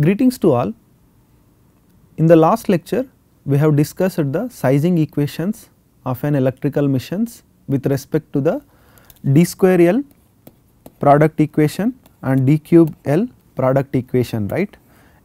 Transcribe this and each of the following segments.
Greetings to all. In the last lecture, we have discussed the sizing equations of an electrical machines with respect to the d square L product equation and d cube L product equation right.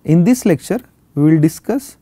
In this lecture, we will discuss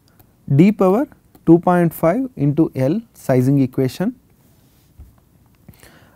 d power 2.5 into L sizing equation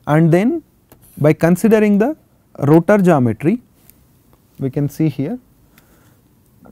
and then by considering the rotor geometry we can see here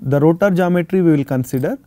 the rotor geometry we will consider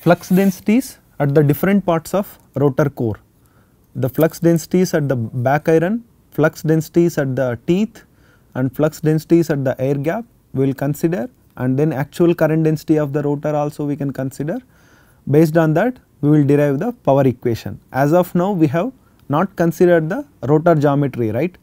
flux densities at the different parts of rotor core. The flux densities at the back iron, flux densities at the teeth and flux densities at the air gap we will consider and then actual current density of the rotor also we can consider. Based on that we will derive the power equation. As of now we have not considered the rotor geometry right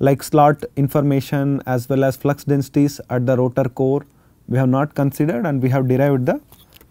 like slot information as well as flux densities at the rotor core we have not considered and we have derived the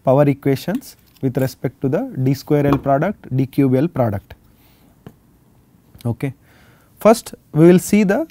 power equations with respect to the d square L product, d cube L product. Okay. First we will see the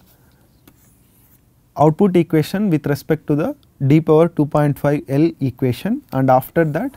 output equation with respect to the d power 2.5 L equation and after that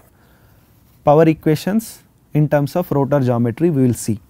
power equations in terms of rotor geometry we will see.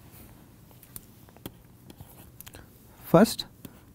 First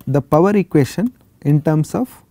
the power equation in terms of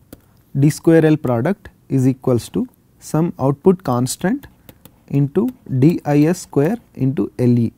d square L product is equals to some output constant into dis square into Le.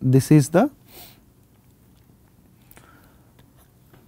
This is the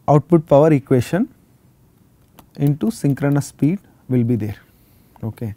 output power equation into synchronous speed will be there okay.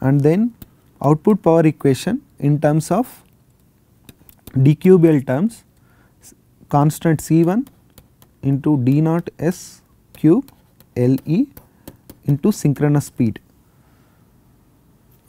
and then output power equation in terms of d cube L terms constant C1 into d naught s cube L e into synchronous speed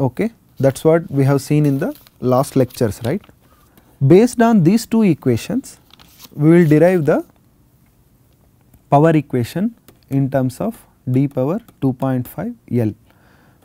okay that is what we have seen in the last lectures right. Based on these two equations we will derive the power equation in terms of d power 2.5 L.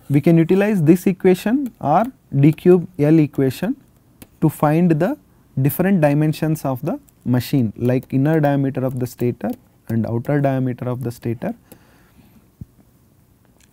We can utilize this equation or d cube L equation to find the different dimensions of the machine like inner diameter of the stator and outer diameter of the stator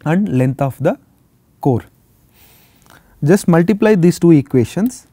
and length of the core. Just multiply these two equations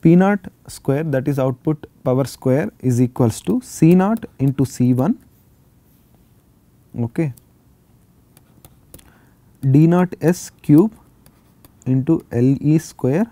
P naught square that is output power square is equals to C naught into C1 okay D naught S cube into LE square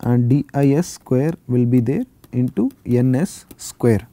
and DIS square will be there into NS square.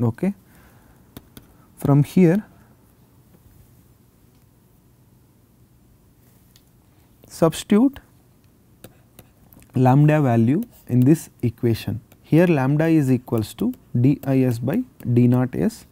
Okay. From here substitute lambda value in this equation. Here lambda is equals to dis by d naught s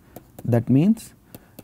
that means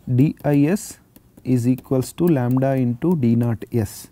dis is equals to lambda into d naught s.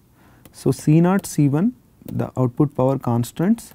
So, C naught C1 the output power constants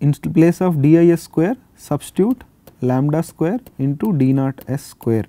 in place of dis square substitute lambda square into d naught s square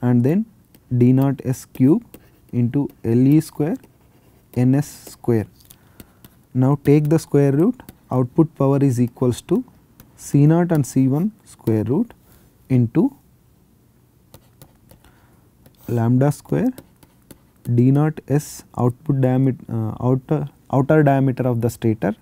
and then d naught s cube into Le square ns square. Now take the square root output power is equals to C naught and C1 square root into lambda square d naught s output diameter uh, outer outer diameter of the stator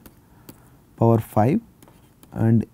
power 5 and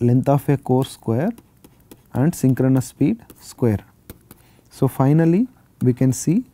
length of a core square and synchronous speed square. So, finally, we can see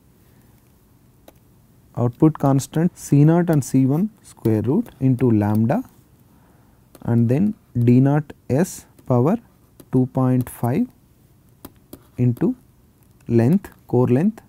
output constant C naught and C1 square root into lambda and then d naught s power 2.5 into length core length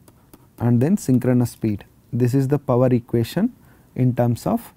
and then synchronous speed. This is the power equation in terms of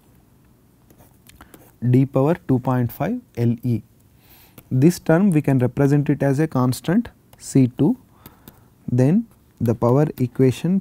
d power 2.5 Le. This term we can represent it as a constant C2 then the power equation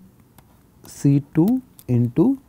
C2 into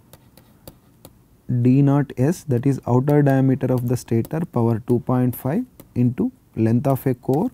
d naught s that is outer diameter of the stator power 2.5 into length of a core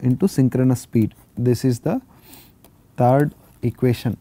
into synchronous speed. This is the third equation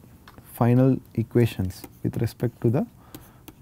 final equations with respect to the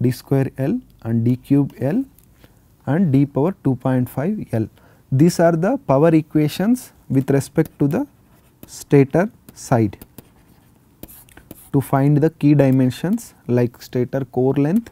d square L and d cube L and d power 2.5 L. These are the power equations with respect to the stator side to find the key dimensions like stator core length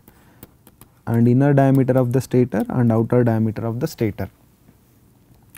and inner diameter of the stator and outer diameter of the stator.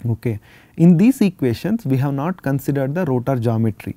Okay. In these equations we have not considered the rotor geometry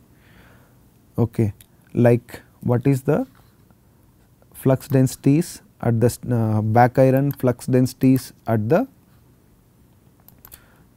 okay, like what is the flux densities at the uh, back iron flux densities at the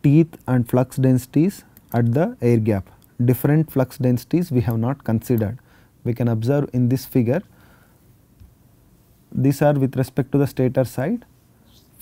teeth and flux densities at the air gap. Different flux densities we have not considered. We can observe in this figure these are with respect to the stator side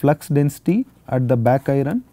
flux density at the back iron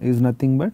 is nothing but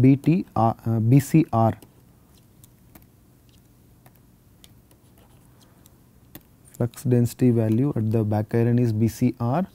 BT uh, BCR flux density value at the back iron is BCR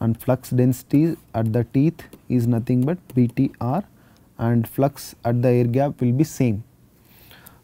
and flux density at the teeth is nothing but BTR and flux at the air gap will be same.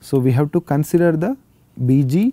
So, we have to consider the BG,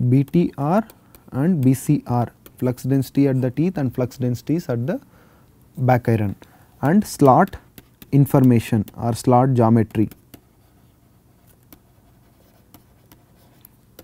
BTR and BCR flux density at the teeth and flux densities at the back iron and slot information or slot geometry.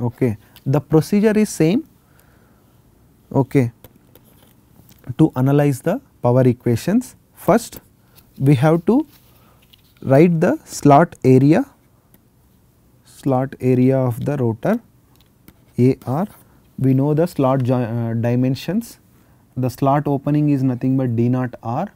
Okay. The procedure is same okay, to analyze the power equations. First we have to write the slot area, slot area of the rotor AR. We know the slot uh, dimensions. The slot opening is nothing but D naught R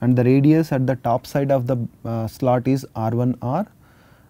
and the radius at the top side of the uh, slot is R1R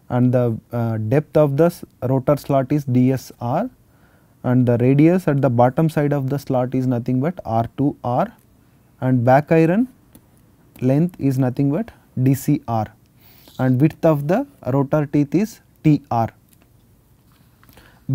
and the uh, depth of the rotor slot is DSR and the radius at the bottom side of the slot is nothing but R2R and back iron length is nothing but DCR and width of the rotor teeth is TR.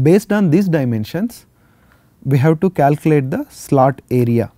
Based on these dimensions we have to calculate the slot area.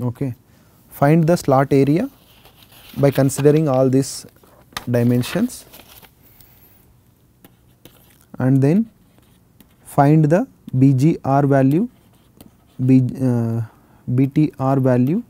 Okay. Find the slot area by considering all these dimensions and then find the BGR value, B, uh, BTR value,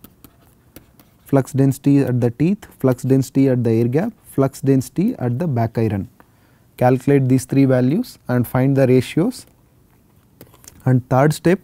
flux density at the teeth, flux density at the air gap, flux density at the back iron. Calculate these three values and find the ratios and third step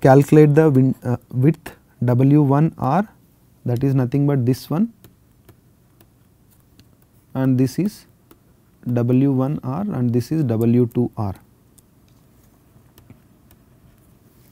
calculate the win, uh, width W1R that is nothing but this one and this is W1R and this is W2R.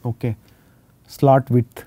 Okay. Slot width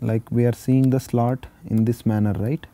like we are seeing the slot in this manner right.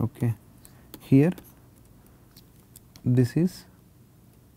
Okay. Here this is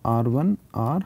R1 R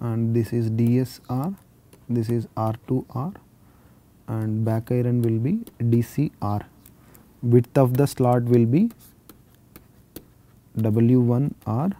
and this is DSR this is R2R and back iron will be DCR width of the slot will be W1R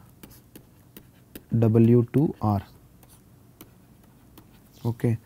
W2R okay.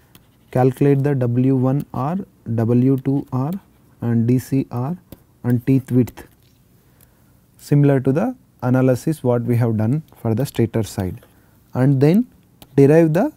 Calculate the W1R W2R and DCR and teeth width similar to the analysis what we have done for the stator side. And then derive the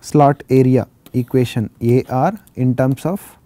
slot area equation AR in terms of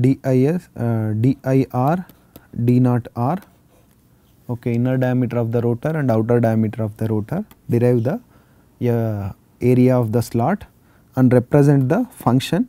DIS, uh, DIR, D naught R, okay, inner diameter of the rotor and outer diameter of the rotor, derive the uh, area of the slot and represent the function,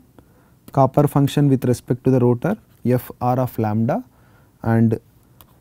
copper function with respect to the rotor f r of lambda and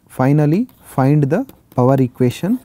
finally find the power equation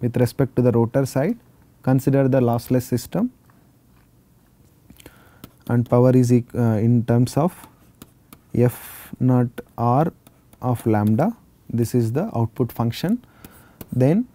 with respect to the rotor side. Consider the lossless system and power is uh, in terms of f naught r of lambda. This is the output function. Then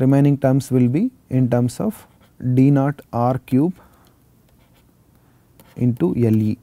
remaining terms will be in terms of d naught r cube into LE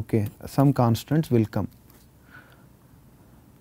okay some constants will come.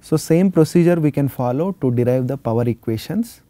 So, same procedure we can follow to derive the power equations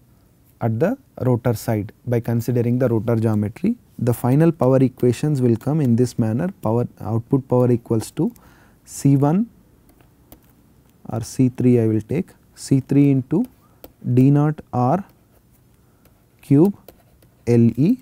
at the rotor side by considering the rotor geometry. The final power equations will come in this manner power output power equals to C1 or C3 I will take C3 into D naught R cube LE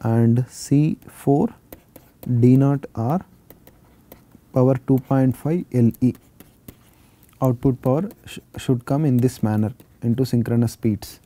and C4 D naught R power 2.5 LE output power sh should come in this manner into synchronous speeds.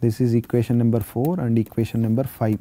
This is equation number 4 and equation number 5.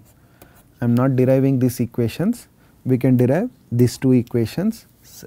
I am not deriving these equations, we can derive these two equations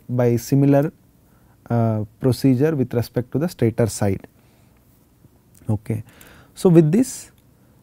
by similar uh, procedure with respect to the stator side. Okay. So, with this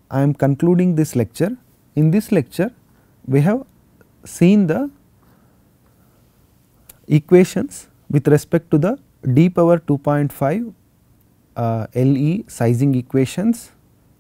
I am concluding this lecture. In this lecture we have seen the equations with respect to the d power 2.5 uh, LE sizing equations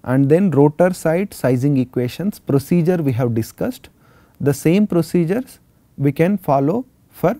and then rotor side sizing equations procedure we have discussed. The same procedures we can follow for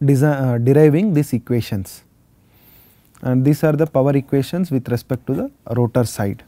uh, deriving these equations and these are the power equations with respect to the rotor side.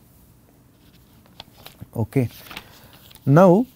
Okay. Now,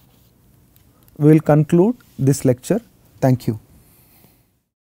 we will conclude this lecture. Thank you.